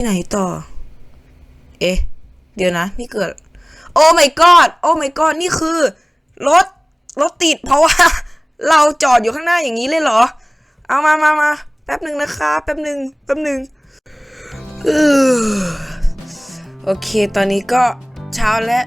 ที่ไหนต่อ เอ๊ะ เดี๋ยวนะ นี่เกิด โอ้ my god โอ้ my god นี่คือ รถ รถติดเพราะว่า เราจอดอยู่ข้างหน้าอย่างนี้เลยเหรอ เอามามามาแป๊บหนึ่งนะคะ แป๊บหนึ่งแป๊บหนึ่งโอเค ตอนนี้ก็เช้าแล้ว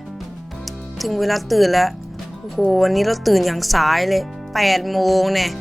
ถึงเวลาตื่นแล้ว โอ้โห วันนี้เราตื่นอย่างสายเลย8โมงเนี่ย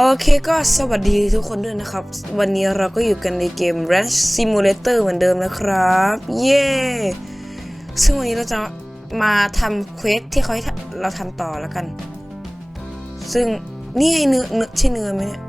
โอเคก็สวัสดีทุกคนด้วยนะครับ วันนี้เราก็อยู่กันในเกม Ranch Simulator เหมือนเดิมนะครับ เย้ ซึ่งวันนี้เราจะมาทำเควสที่เขาให้เราทำต่อแล้วกัน ซึ่งนี่ไงเนื้อเนื้อใช่เนื้อไหมเนี่ย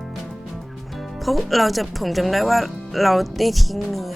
เพราะเราจะผมจำได้ว่าเราได้ทิ้งเนื้อ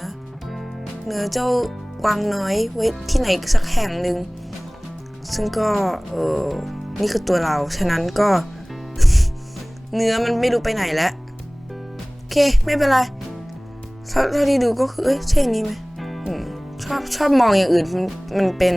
เนื้อเจ้ากวางน้อยไว้ที่ไหนสักแห่งหนึ่ง ซึ่งก็เออนี่คือตัวเรา ฉะนั้นก็ เนื้อมันไม่รู้ไปไหนแล้วโอเคไม่เป็นไรเท่าที่ดูก็คือเอ้ยใช่นนี้ไหมอืมชอบชอบมองอย่างอื่นมันมันเป็น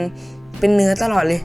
เป็นเนื้อตลอดเลย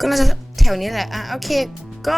ก็น่าจะแถวนี้แหละอะโอเค ก็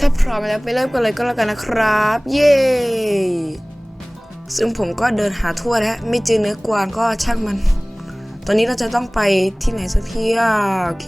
ถ้าพร้อมแล้วไปเริ่มกันเลยก็แล้วกันนะครับ เย้ซึ่งผมก็เดินหาทั่วแล้วไม่เจอเนื้อกวางก็ช่างมัน ตอนนี้เราจะต้องไปที่ไหนสักที่อะโอเค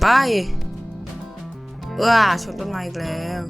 ไป ว้าชนต้นไม้อีกแล้ว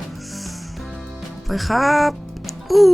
ไปครับอู้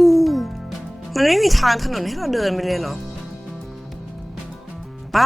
มันไม่มีทางถนนให้เราเดินไปเลยเหรอ ไป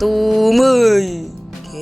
ตูมืยโอเค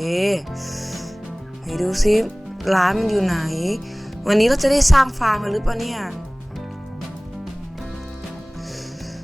ไหนดูซิ ร้านมันอยู่ไหน วันนี้เราจะได้สร้างฟาร์มกันหรือเปล่าเนี่ย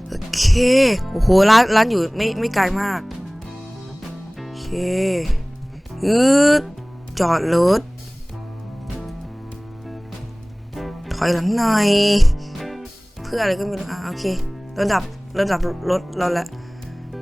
โอเค โอ้โห ร้านร้านอยู่ไม่ไม่ไกลมาก โอเค ยืดจอดรถ ถอยหลังหน่อย เพื่ออะไรก็ไม่รู้ อะ โอเค ระดับระดับรถเราละ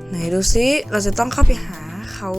ไหนดูซิเราจะต้องเข้าไปหาเขา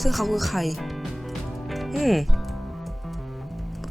ซึ่งเขาคือใคร อืม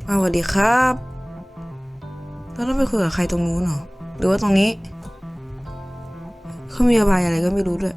อ่าสวัสดีครับเราต้องไปคุยกับใครตรงนู้นหรอ หรือว่าตรงนี้เขามีอบายอะไรก็ไม่รู้ด้วย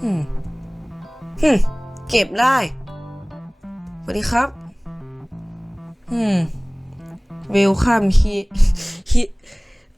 อืมฮึม เก็บได้สวัสดีครับ อืม เวลคัมฮีฮี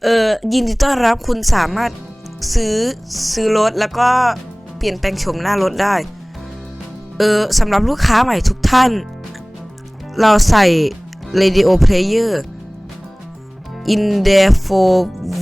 เอ่อยินดีต้อนรับคุณสามารถซื้อซื้อรถแล้วก็เปลี่ยนแปลงโฉมหน้ารถได้ เออสำหรับลูกค้าใหม่ทุกท่าน เราใส่ radio player in there for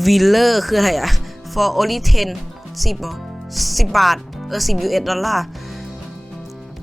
wheeler คืออะไรอะ for only 10 10หรอ10 บาท เออ 10 US ดอลลาร์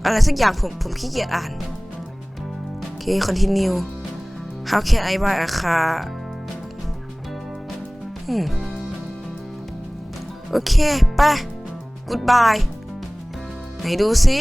อะไรสักอย่างผมผมขี้เกียจอ่าน โอเค continue how can I buy a car โอเค ไป goodbye ไหนดูซิ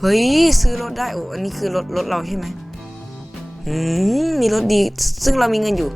เฮ้ย ซื้อรถได้ โอ้อันนี้คือรถรถเราใช่ไหมอืม มีรถดี ซึ่งเรามีเงินอยู่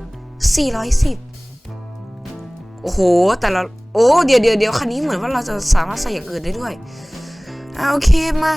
410 โอ้โห แต่เรา โอ้ เดี๋ยวเดี๋ยวเดี๋ยวคันนี้เหมือนว่าเราจะสามารถใส่อย่างอื่นได้ด้วย อาโอเคมา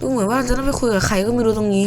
ดูเหมือนว่าจะต้องไปคุยกับใครก็ไม่รู้ตรงนี้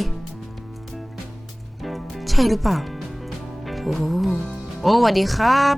ใช่หรือเปล่า โอ้โหโอ้สวัสดีครับ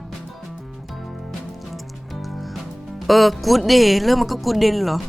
เออ good day เริ่มมันก็ good day เหรอ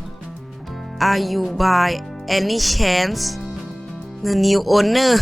Are you by any chance the new owner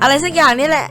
อะไรสักอย่างนี่แหละ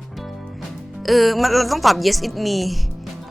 เออ มันเราต้องตอบ yes it me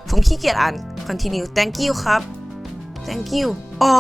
ผมขี้เกียจอ่าน continue thank you ครับ thank you อ๋อ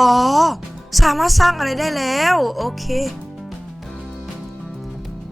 สามารถสร้างอะไรได้แล้ว โอเค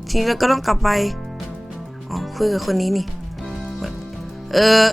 ทีนี้เราก็ต้องกลับไป อ๋อ คุยกับคนนี้นี่ เออ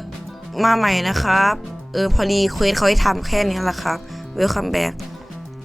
มาใหม่นะครับ เออ พอดีเควสเขาให้ทำแค่นี้แหละครับ welcome back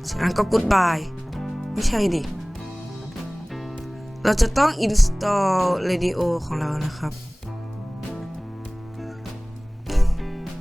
ฉะนั้นก็ goodbye ไม่ใช่ดิ เราจะต้อง install radio ของเรานะครับ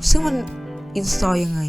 ซึ่งมัน install ยังไง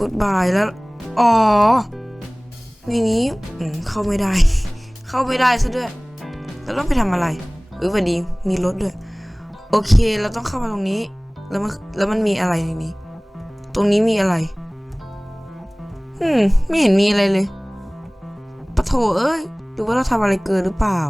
goodbye แล้ว อ๋อในนี้เข้าไม่ได้ เข้าไม่ได้ซะด้วย แล้วต้องไปทำอะไรเออวันดีมีรถด้วย โอเค เราต้องเข้ามาตรงนี้ แล้วมันแล้วมันมีอะไรในนี้ ตรงนี้มีอะไร อืม ไม่เห็นมีอะไรเลยปะโถเอ้ยหรือว่าเราทำอะไรเกินหรือเปล่า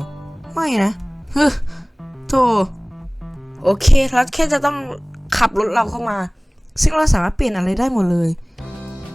ไม่นะเฮ้อโถโอเคแล้วแค่จะต้องขับรถเราเข้ามา ซึ่งเราสามารถเปลี่ยนอะไรได้หมดเลย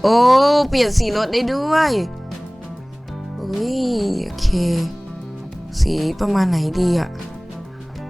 โอ้ เปลี่ยนสีรถได้ด้วยอุ้ยโอเค สีประมาณไหนดีอะ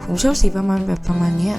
ผมชอบสีประมาณแบบประมาณเนี้ย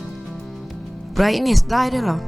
brightness ได้ด้วยเหรอ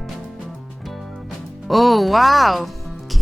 โอ้ว้าว โอเค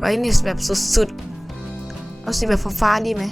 brightness แบบสุดๆ เอาสีแบบฟ้าๆดีไหม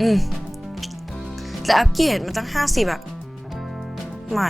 อืม แต่อัปเกรดมันตั้ง 50อะไม่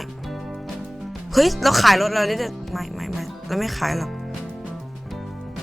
เฮ้ย เราขายรถเราได้ไม่ไม่ไม่เราไม่ขายหรอก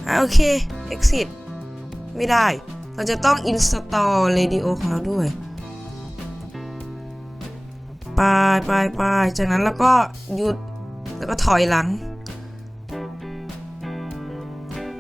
อะโอเค exit ไม่ได้ เราจะต้อง install radio ของเราด้วยไปไปไปจากนั้นเราก็หยุดแล้วก็ถอยหลัง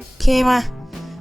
โอเคมา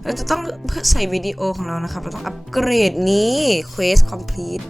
เราจะต้องเพื่อใส่วิดีโอของเรานะครับ เราต้องอัปเกรดนี้ quest complete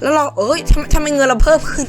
แล้วเราเอ้ยทำไมทำไมเงินเราเพิ่มขึ้น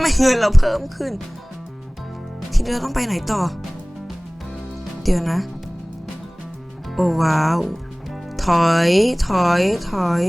ไมเงินเราเพิ่มขึ้น ทีนี้เราต้องไปไหนต่อ เดี๋ยวนะ โอ้ว้าว ถอย ถอย ถอย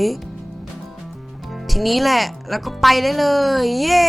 ทีนี้แหละ แล้วก็ไปได้เลย เย้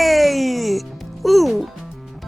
อู้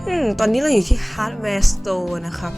อืมตอนนี้เราอยู่ที่ Hardware Store นะครับ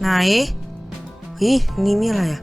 ไหนเฮ้ยนี่มีอะไรอะ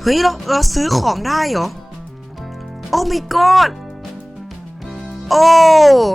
เฮ้ย เรา เราซื้อของได้เหรอโอ้ my god โอ้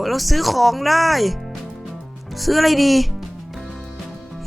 เราซื้อของได้ ซื้ออะไรดี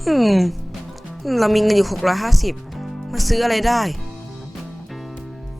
อืมเรามีเงินอยู่ 650 มาซื้ออะไรได้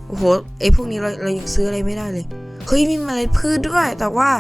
โอ้โห ไอ้พวกนี้เราเรายังซื้ออะไรไม่ได้เลย เฮ้ย มีเมล็ดพืชด้วย แต่ว่า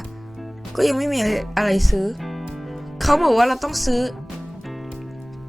ก็ยังไม่มีอะไรซื้อ เขาบอกว่าเราต้องซื้อ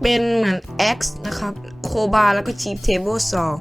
เป็นเหมือน X นะครับ โคบาแล้วก็ Cheap Table Saw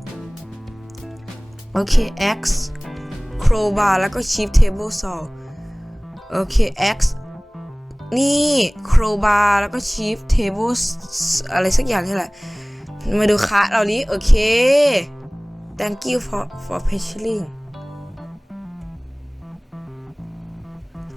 โอเค X โครบาแล้วก็ Cheap Table Saw โอเค X นี่โครบาแล้วก็ Cheap Table S- อะไรสักอย่างนี่แหละ มาดูคะเรานี้ โอเค thank you for for purchasing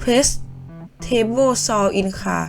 press table saw in car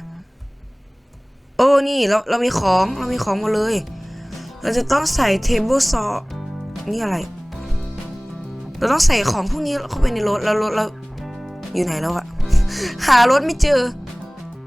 โอ้ นี่ เรา เรามีของ เรามีของหมดเลย เราจะต้องใส่ table saw นี่อะไร เราต้องใส่ของพวกนี้เข้าไปในรถ แล้วรถเราอยู่ไหนแล้วอะ หารถไม่เจอ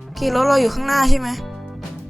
โอเครถเราอยู่ข้างหน้าใช่ไหม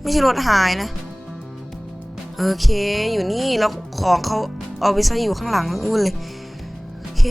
ไม่ใช่รถหายนะ โอเคอยู่นี่แล้วของเขาเอาไปใส่อยู่ข้างหลังนู่นเลยโอเค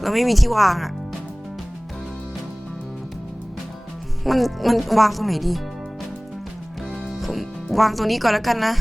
เราไม่มีที่วางอะ่ะ มันมันวางตรงไหนดี ผมวางตรงนี้ก่อนแล้วกันนะ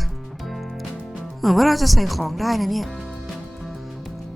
เหมือนว่าเราจะใส่ของได้นะเนี่ย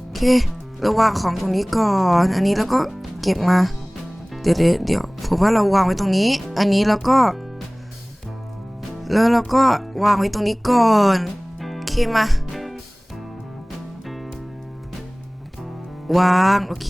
โอเคเราวางของตรงนี้ก่อน อันนี้แล้วก็เก็บมา เดี๋ยวเดี๋ยวผมว่าเราวางไว้ตรงนี้ อันนี้แล้วก็ แล้วเราก็วางไว้ตรงนี้ก่อนโอเคมาวางโอเค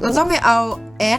เราต้องไปเอา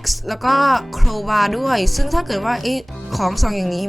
X แล้วก็โครบาด้วย ซึ่งถ้าเกิดว่าไอ้ของสองอย่างนี้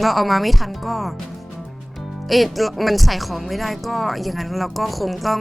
เราเอามาไม่ทันก็เอ๊ะมันใส่ของไม่ได้ก็อย่างนั้นเราก็คงต้อง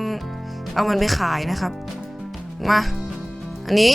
เอามันไปขายนะครับ มา อันนี้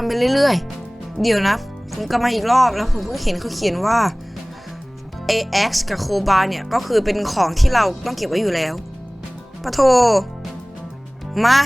ทำไปเรื่อยๆ เดี๋ยวนะ ผมกลับมาอีกรอบแล้วผมเพิ่งเห็นเขาเขียนว่า AX กับโคบาเนี่ย ก็คือเป็นของที่เราต้องเก็บไว้อยู่แล้วปะโท มา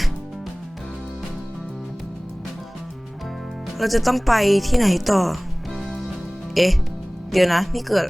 เราจะต้องไปที่ไหนต่อ เอ๊ะ เดี๋ยวนะ นี่เกิด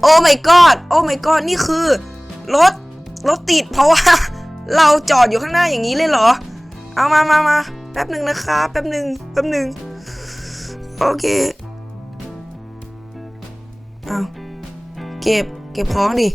โอ้ my god โอ้ my god นี่คือ รถ รถติดเพราะว่า เราจอดอยู่ข้างหน้าอย่างนี้เลยเหรอ เอามามามา แป๊บหนึ่งนะคะ แป๊บหนึ่งแป๊บหนึ่งโอเคเอาเก็บ เก็บของดิ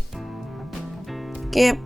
เก็บ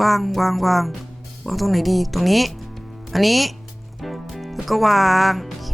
วางวางวางวางตรงไหนดี ตรงนี้ อันนี้ แล้วก็วาง โอเค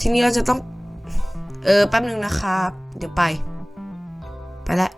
ทีนี้เราจะต้อง เออ แป๊บหนึ่งนะครับ เดี๋ยวไป ไปและ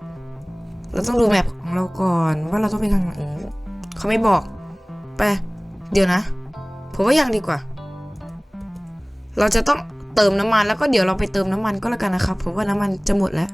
เราต้องดูแมปของเราก่อนว่าเราต้องไปทางไหนเขาไม่บอก ไป เดี๋ยวนะ ผมว่ายังดีกว่า เราจะต้องเติมน้ำมันแล้วก็เดี๋ยวเราไปเติมน้ำมันก็แล้วกันนะครับ ผมว่าน้ำมันจะหมดแล้ว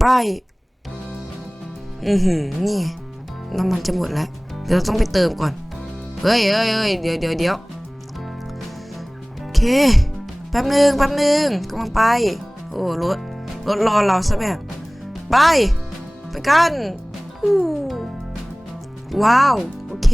ไปอือหือนี่ไงน้ำมันจะหมดแล้ว เดี๋ยวเราต้องไปเติมก่อน เฮ้ยเฮ้ยเฮ้ยเดี๋ยวเดี๋ยวเดี๋ยวโอเค แป๊บหนึ่งแป๊บหนึ่งกำลังไป โอ้รถรถรอเราซะแบบ ไป ไปกันว้าว โอเค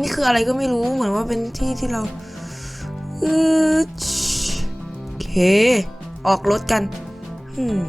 นี่คืออะไรก็ไม่รู้เหมือนว่าเป็นที่ที่เราอืโอเค ออกรถกันอืม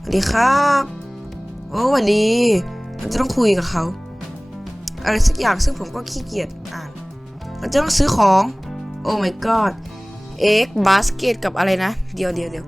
สวัสดีครับโอ้สวัสดีเราจะต้องคุยกับเขา อะไรสักอย่างซึ่งผมก็ขี้เกียจอ่านเราจะต้องซื้อของ โอ้ my god เอ็กบาสเกตกับอะไรนะ เดี๋ยวเดี๋ยวเดี๋ยว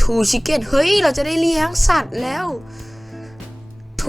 ทูชิเก้นเฮ้ย เราจะได้เลี้ยงสัตว์แล้ว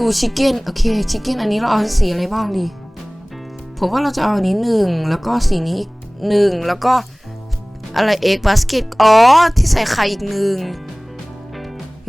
ทูชิคเก้นโอเคชิคเก้นอันนี้เราเอาสีอะไรบ้างดี ผมว่าเราจะเอาอันนี้หนึ่งแล้วก็สีนี้อีกหนึ่งแล้วก็อะไรเอ็กบาสเกตอ๋อ ที่ใส่ไข่อีกหนึ่ง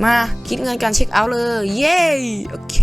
มาคิดเงินการเช็คเอาท์เลย เย้โอเค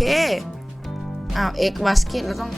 อ้าวเอ็กบาสเกตเราต้อง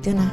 เดี๋ยวนะ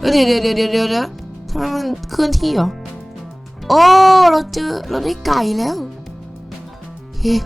เอ้ยเดี๋ยวเดี๋ยวเดี๋ยวเดี๋ยวเดี๋ยวทำไมมันเคลื่อนที่เหรอโอ้เราเจอเราได้ไก่แล้ว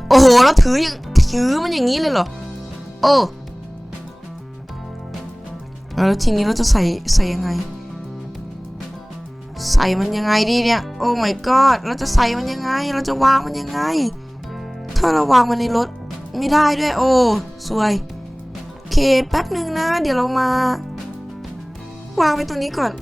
โอ้โหเราถืออย่างถือมันอย่างนี้เลยเหรอ โอ้แล้วทีนี้เราจะใส่ใส่ยังไง ใส่มันยังไงดีเนี่ย โอ้ my god เราจะใส่มันยังไง เราจะวางมันยังไง ถ้าเราวางมันในรถไม่ได้ด้วยโอ้สวยโอเคแป๊บหนึ่งนะ เดี๋ยวเรามา วางไว้ตรงนี้ก่อน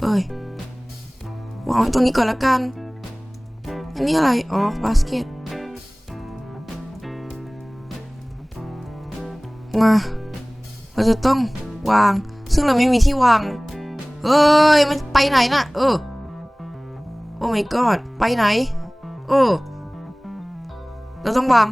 เอ้ยวางไว้ตรงนี้ก่อนแล้วกัน นนี้อะไร อ๋อบาสเกต มา เราจะต้องวาง ซึ่งเราไม่มีที่วาง เอ้ย มันไปไหนน่ะ เออ โอ้ my god ไปไหนโอ้เราต้องวาง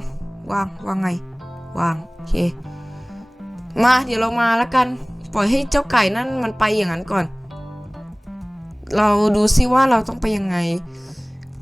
วาง วางไง วาง โอเค มา เดี๋ยวเรามาแล้วกัน ปล่อยให้เจ้าไก่นั่นมันไปอย่างนั้นก่อน เราดูซิว่าเราต้องไปยังไง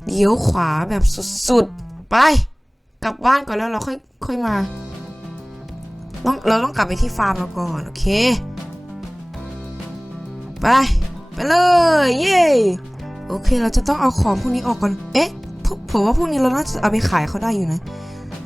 เลี้ยวขวาแบบสุดๆ ไป กลับบ้านก่อนแล้วเราค่อยค่อยมาต้องเราต้องกลับไปที่ฟาร์มเราก่อน โอเค ไป ไปเลย เย้โอเค เราจะต้องเอาของพวกนี้ออกก่อน เอ๊ะผมผมว่าพวกนี้เราน่าจะเอาไปขายเขาได้อยู่นะ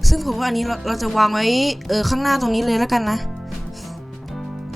ซึ่งผมว่าอันนี้เราเราจะวางไว้เออข้างหน้าตรงนี้เลยแล้วกันนะ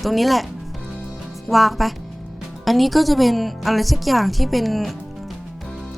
ตรงนี้แหละ วางไป อันนี้ก็จะเป็นอะไรสักอย่างที่เป็น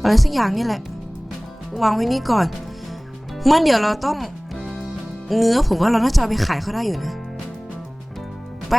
อะไรสักอย่างนี่แหละ วางไว้นี่ก่อนเมื่อเดี๋ยวเราต้องเนื้อผมว่าเราน่าจะไปขายเขาได้อยู่นะไป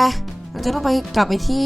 เราจะต้องไปกลับไปที่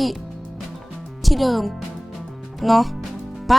ที่เดิมเนาะไป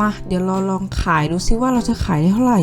มาเดี๋ยวเราลองขายดูซิว่าเราจะขายได้เท่าไหร่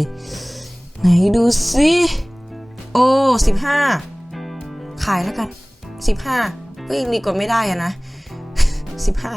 ไหนดูซิโอ้สิบห้าขายแล้วกันสิบห้าก็ยังดีกว่าไม่ได้อะนะสิบห้า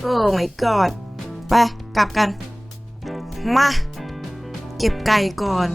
โอ้ my god ไปกลับกัน มา เก็บไก่ก่อน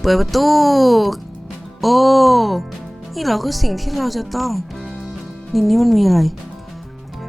เปิดประตู โอ้ นี่เราคือสิ่งที่เราจะต้องนี่นี้มันมีอะไร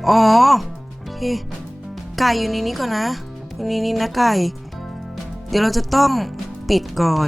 อ๋อโอเคไก่อยู่ในนี้ก่อนนะอยู่ในนี้นะไก่ เดี๋ยวเราจะต้องปิดก่อน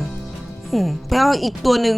อไปเอาอีกตัวหนึ่ง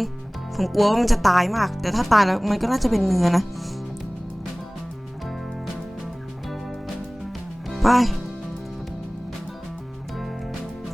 ผมกลัวว่ามันจะตายมาก แต่ถ้าตายแล้วมันก็น่าจะเป็นเนื้อนะ ไป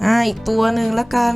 อ่า อีกตัวหนึ่งแล้วกัน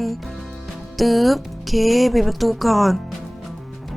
ตื๊บเคปิดประตูก่อน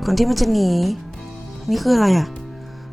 ก่อนที่มันจะหนี นี่คืออะไรอะ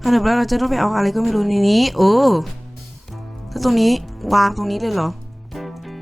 อันดับแรกเราจะต้องไปเอาอะไรก็ไม่รู้ในนี้ โอ้ถ้าตรงนี้วางตรงนี้เลยเหรอ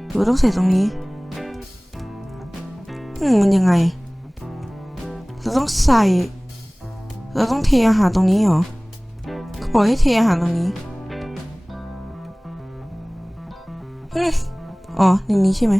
หรือว่าต้องใส่ตรงนี้อืมมันยังไง เราต้องใส่ เราต้องเทอาหารตรงนี้เหรอเขาบอกให้เทอาหารตรงนี้ อ๋อในนี้ใช่ไหม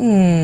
อืม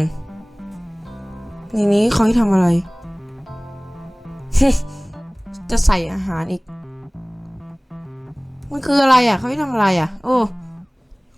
ในนี้เขาให้ทำอะไร จะใส่อาหารอีก มันคืออะไรอะ เขาให้ทำอะไรอะ โอ้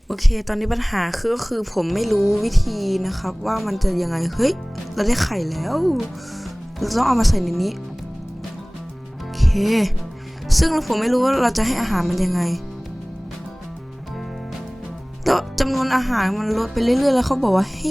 โอเค ตอนนี้ปัญหาคือก็คือผมไม่รู้วิธีนะครับ ว่ามันจะยังไง เฮ้ย เราได้ไข่แล้ว เราต้องเอามาใส่ในนี้ โอเค ซึ่งผมไม่รู้ว่าเราจะให้อาหารมันยังไงแล้วจำนวนอาหารมันลดไปเรื่อยๆ แล้วเขาบอกว่าให้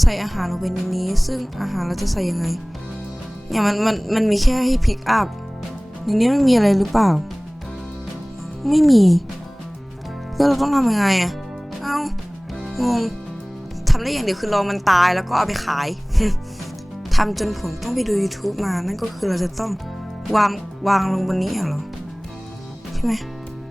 ใส่อาหารลงไปในนี้ ซึ่งอาหารเราจะใส่ยังไง เนี่ยมันมันมันมีแค่ให้พิกอัพในนี้มันมีอะไรหรือเปล่า ไม่มี แล้วเราต้องทำยังไงอะเอ้างงทำได้อย่างเดียวคือรอมันตายแล้วก็เอาไปขายทำจนผมต้องไปดู YouTube มา นั่นก็คือเราจะต้อง วางวางลงบนนี้เหรอ ใช่ไหม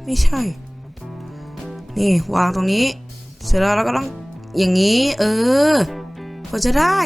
ไม่ใช่ นี่วางตรงนี้ เสร็จแล้วเราก็ต้องอย่างนี้ เออพอจะได้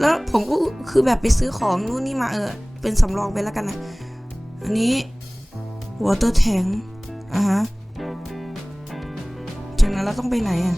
แล้วผมก็คือแบบไปซื้อของนู่นนี่มาเออ เป็นสำรองไปแล้วกันนะ อันนี้ water tank อะฮะจากนั้นเราต้องไปไหนอะ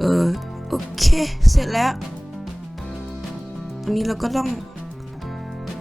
เออ โอเค เสร็จแล้ว อันนี้เราก็ต้อง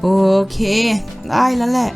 โอเค ได้แล้วแหละ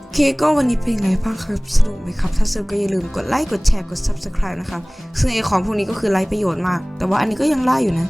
โอเคก็วันนี้เป็นไงบ้างครับ สนุกไหมครับ ถ้าสนุกก็อย่าลืมกดไลค์กดแชร์กด subscribe นะครับ ซึ่งไอของพวกนี้ก็คือไร้ประโยชน์มาก แต่ว่าอันนี้ก็ยังได้อยู่นะ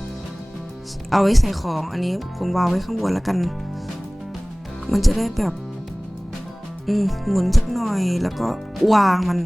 เอาไว้ใส่ของอันนี้ผมวางไว้ข้างบนแล้วกัน มันจะได้แบบ อืมหมุนสักหน่อยแล้วก็วางมัน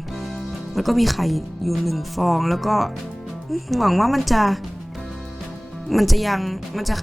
แล้วก็มีไข่อยู่หนึ่งฟองแล้วก็หวังว่ามันจะ มันจะยังมันจะ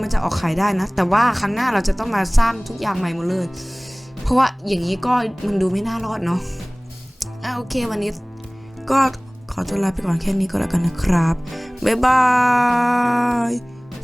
มันจะออกไข่ได้นะ แต่ว่าครั้งหน้าเราจะต้องมาสร้างทุกอย่างใหม่หมดเลย เพราะว่าอย่างนี้ก็มันดูไม่น่ารอดเนาะอะโอเควันนี้ก็ขอตัวลาไปก่อนแค่นี้ก็แล้วกันนะครับบ๊ายบาย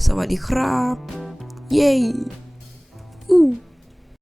สวัสดีครับ เย้